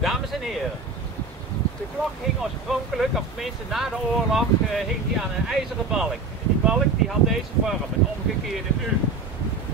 Dames en heren, de klok hing oorspronkelijk, of tenminste na de oorlog, uh, hing die aan een ijzeren balk. Die balk die had deze vorm, een omgekeerde U.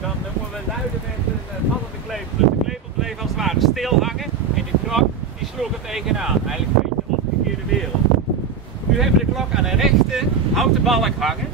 Dan noemen we luiden met een uh, vallende klepel. Dus de klepel bleef als het ware stil hangen en de klok die sloeg er tegenaan. Eigenlijk een de omgekeerde wereld. Nu hebben we de klok aan een rechte houten balk hangen.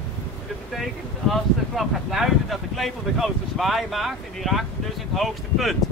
Dat betekent als de klok gaat luiden dat de klepel de grootste zwaai maakt en die raakt dus in het hoogste punt.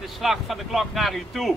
de slag van de klok naar u toe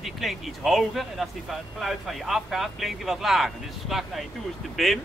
die klinkt iets hoger en als die van het geluid van je afgaat, klinkt die wat lager. Dus de slag naar je toe is de bim,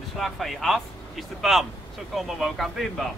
de slag van je af is de bam. Zo komen we ook aan bimbam.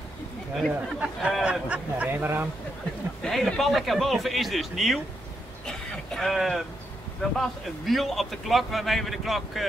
Ja, ja. Uh, ja, de hele balk erboven is dus nieuw. Uh, er was een wiel op de klok waarmee we de klok, uh,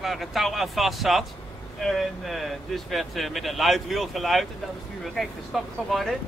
waar het touw aan vast zat. En uh, dus werd met een luidwiel geluid en dat is nu een rechte stok geworden.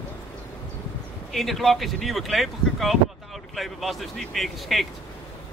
In de klok is een nieuwe klepel gekomen klepel was dus niet meer geschikt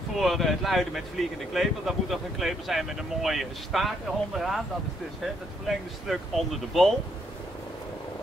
voor het luiden met vliegende klepel. Dat moet toch een klepel zijn met een mooie staart eronderaan. Dat is dus hè, het verlengde stuk onder de bol.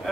Uh,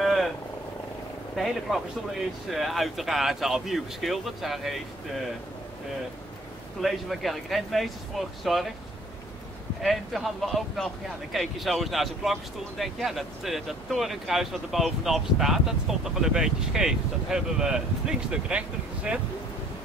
de hele klokkenstoel is uh, uiteraard opnieuw geschilderd. Daar heeft uh, het college van kerk Rentmeesters voor gezorgd. En toen hadden we ook nog, ja, dan keek je zo eens naar zo'n klokkenstoel en denk je, ja, dat, dat torenkruis wat er bovenop staat, dat stond toch wel een beetje scheef. Dat hebben we een flink stuk rechter gezet.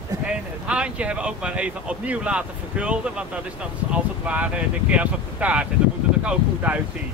En het haantje hebben we ook maar even opnieuw laten vergulden, want dat is dan als het ware de kers op de taart. En dan moet het er ook goed uitzien.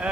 Uh,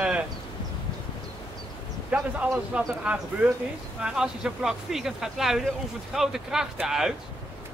dat is alles wat er aan gebeurd is. Maar als je zo'n klok vliegend gaat luiden, oefent grote krachten uit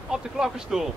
op de klokkenstoel.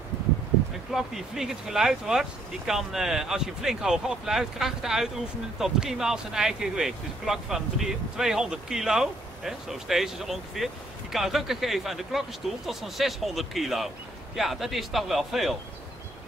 Een klok die vliegend geluid wordt, die kan, uh, als je flink hoog opluidt, krachten uitoefenen tot drie maal zijn eigen gewicht. Dus een klok van 200 kilo, hè, zo is deze zo ongeveer, kan rukken geven aan de klokkenstoel tot zo'n 600 kilo. Ja, dat is toch wel veel.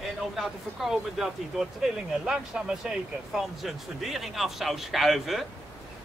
En om nou te voorkomen dat hij door trillingen langzaam maar zeker van zijn fundering af zou schuiven,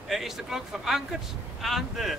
eh, is de klok verankerd aan de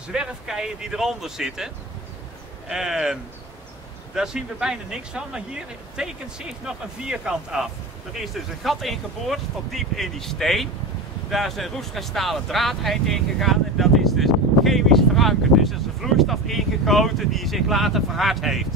zwerfkeien die eronder zitten. Uh, daar zien we bijna niks van, maar hier tekent zich nog een vierkant af. Er is dus een gat ingeboord tot diep in die steen. Daar is een roeststalen draadeind in gegaan en dat chemisch verankerd. Dus er is een vloeistof ingegoten die zich later verhard heeft.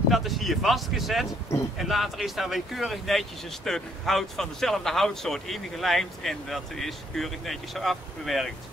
Dat is hier vastgezet en later is daar weer keurig netjes een stuk hout van dezelfde houtsoort ingelijmd en dat is keurig netjes zo afgewerkt.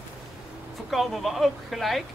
Voorkomen we ook gelijk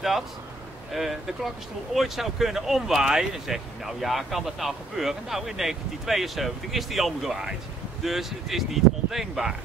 dat uh, de klokkenstoel ooit zou kunnen omwaaien. En zeg je, nou ja, kan dat nou gebeuren? Nou, in 1972 is die omgewaaid. Dus het is niet ondenkbaar.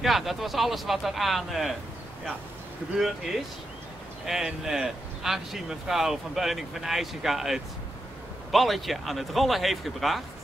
Ja, dat was alles wat er aan uh, ja, gebeurd is. En uh, aangezien mevrouw van Beuning van IJsega het balletje aan het rollen heeft gebracht,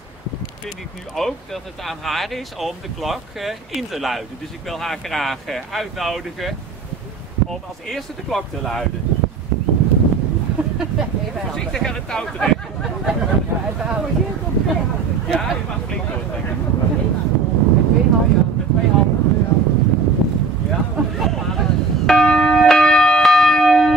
vind ik nu ook dat het aan haar is om de klok uh, in te luiden. Dus ik wil haar graag uh, uitnodigen om als eerste de klok te luiden. Voorzichtig aan het touw trekken. Ja, je mag flink doortrekken. Met twee handen. Met twee handen.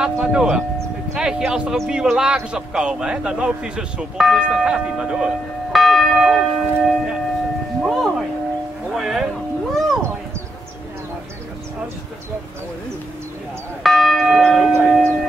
gaat maar door. Dan krijg je als er ook nieuwe lagers op komen, hè, dan loopt hij zo soepel, dus dan gaat hij maar door. Oh, ja. Mooi! Mooi hè? Mooi!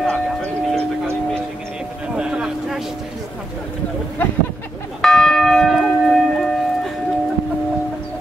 Ja, twee minuten, kan even een.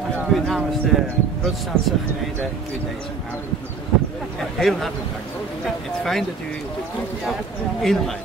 Als ik u namens de Protestantse gemeente u deze aanroep. Heel hartelijk dank. Het fijn dat u het inleidt.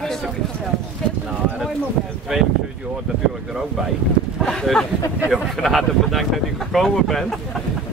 Alsjeblieft. Nou, en het, het tweede bestuurtje hoort natuurlijk er ook bij. Dus van harte bedankt dat u gekomen bent.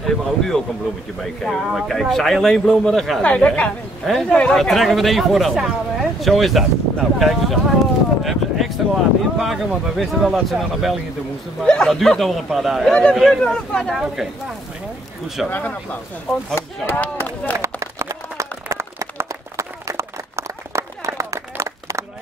En we ook u ook een bloemetje meegeven. Maar kijk, zij alleen bloemen, dat gaat Nee, dat kan niet. Dan kan trekken we er één voor Samen, over. hè? Zo is dat. Nou, kijk eens aan. We hebben ze extra laten inpakken, want we wisten wel dat ze naar België toe moesten. Maar dat duurt nog wel een paar dagen. Dat duurt wel een paar dagen. Oké, goed zo. Graag een applaus. Goed zo.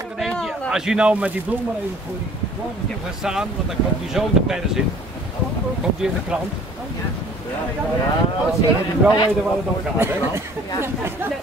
Even eentje. Als je nou met die bloemen even voor die gaat staan, want dan komt die zo de pers in. Komt die in de krant. Ja, dan moet je wel weten waar het om gaat. Hè?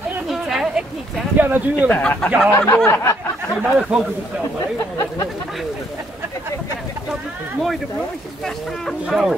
Ik niet, hè? Ik niet, hè? Ja, natuurlijk. Ja, joh. Kun je mij een foto vertellen? hè? Mooi de bloemetjes. Zo.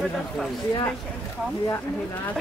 Ja, helaas.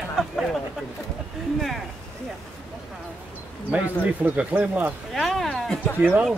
Meest lieflijke glimlach. Ja. Zie je wel?